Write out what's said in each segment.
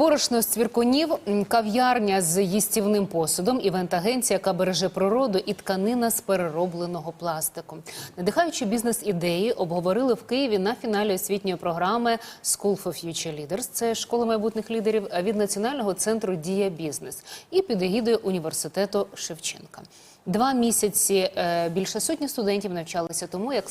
Борошно з цвіркунів, кав'ярня з їстівним посудом, івент-агенція, яка береже природу і тканина з переробленого пластику. Надихаючи бізнес-ідеї, обговорили в Києві на фіналі освітньої програми School for Future Leaders. Це школа майбутніх лідерів від Національного центру Дія Бізнес і під егідою університету Шевченка. Два місяці е, більше сотні студентів навчалися тому, як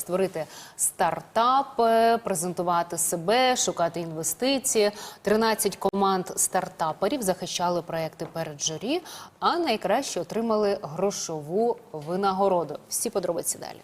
створити стартап, е, презентувати себе, шукати інвестиції. 13 команд стартаперів захищали проекти перед журі, а найкраще отримали грошову винагороду. Всі подробиці далі.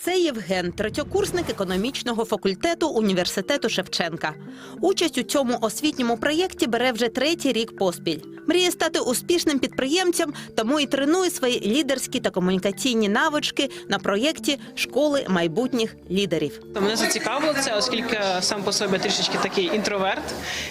Це Євген, третьокурсник економічного факультету університету Шевченка. Участь у цьому освітньому проєкті бере вже третій рік поспіль. Мріє стати успішним підприємцем, тому і тренує свої лідерські та комунікаційні навички на проєкті школи майбутніх лідерів. Мене зацікавило це, оскільки сам по собі трішечки такий інтроверт,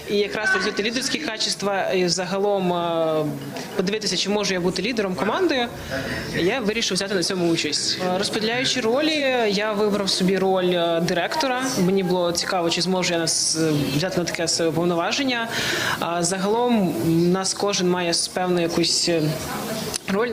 і якраз розвити лідерські качества і загалом е, подивитися, чи можу я бути лідером командою. Я вирішив взяти на цьому участь. Е, Розподіляючи ролі, я вибрав собі роль е, директора. Мені було цікаво, чи зможу я нас е, взяти на таке своє повноваження. Загалом нас кожен має певну якусь е.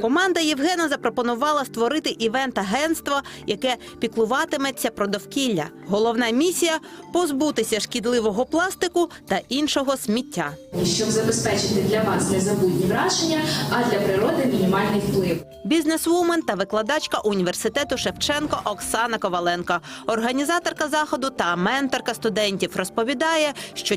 Команда Євгена запропонувала створити івент-агентство, яке піклуватиметься про довкілля. Головна місія позбутися шкідливого пластику та іншого сміття. щоб забезпечити для вас незабутні враження, а для природи мінімальний вплив. Бізнесвумен та викладачка університету Шевченко Оксана Коваленко, організаторка заходу та менторка студентів, розповідає, що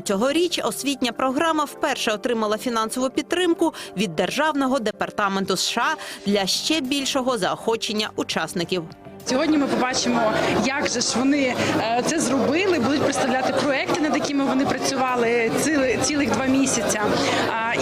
цьогоріч освітня програма вперше отримала фінансову підтримку від державного департаменту США для ще більшого заохочення учасників. Сьогодні ми побачимо, як же ж вони е, це зробили, будуть представляти проекти, над якими вони працювали ціли- цілих два місяця.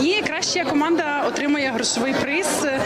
І краща команда отримує грошовий приз е,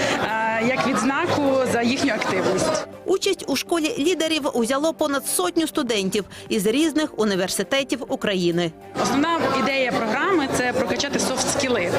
як відзнаку за їхню активність. Участь у школі лідерів узяло понад сотню студентів із різних університетів України. Основна ідея програми це прокачати софт-скіли.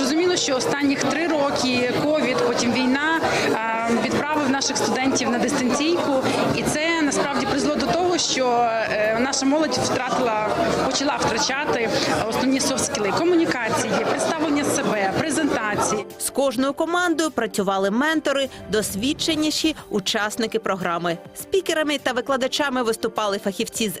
Зрозуміло, що останніх три роки ковід, потім війна е, відправив наших студентів на дистанційку, і це насправді призвело до того, що е, наша молодь втратила, почала втрачати основні софт-скіли – комунікації, представлення себе, презентації. З кожною командою працювали ментори, досвідченіші учасники програми. Спікерами та викладачами виступали фахівці з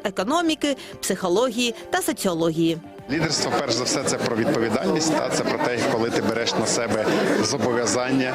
економіки, психології та соціології. Лідерство, перш за все, це про відповідальність. Та це про те, коли ти береш на себе зобов'язання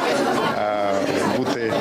е, бути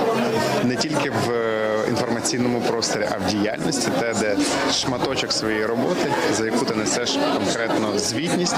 не тільки в е, інформаційному просторі, а в діяльності, те, де шматочок своєї роботи, за яку ти несеш конкретно звітність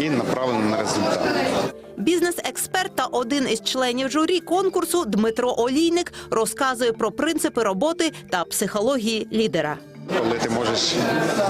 і направлено на результат. Бізнес-експерт та один із членів журі конкурсу Дмитро Олійник розказує про принципи роботи та психології лідера. Коли ти можеш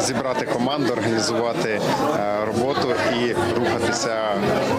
зібрати команду, організувати е, роботу і рухатися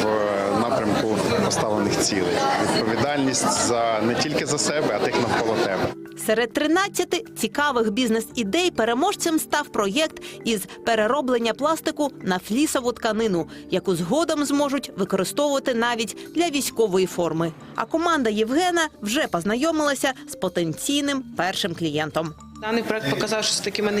в напрямку поставлених цілей. Відповідальність за не тільки за себе, а тих навколо тебе. Серед 13 цікавих бізнес-ідей переможцем став проєкт із перероблення пластику на флісову тканину, яку згодом зможуть використовувати навіть для військової форми. А команда Євгена вже познайомилася з потенційним першим клієнтом. Даний проект показав, що все-таки в мене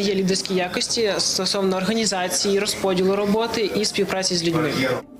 є лідерські якості стосовно організації, розподілу роботи і співпраці з людьми.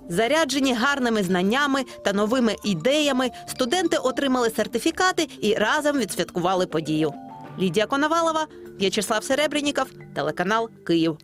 Заряджені гарними знаннями та новими ідеями, студенти отримали сертифікати і разом відсвяткували подію. Лідія Коновалова, В'ячеслав Серебряніков, телеканал Київ.